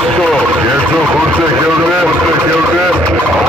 Gerçek ortak yerde, ortak yerde,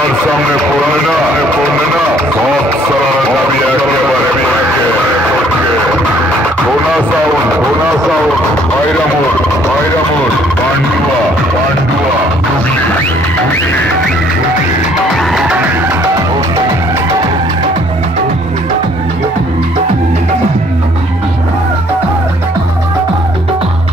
Arsam ve Kornena,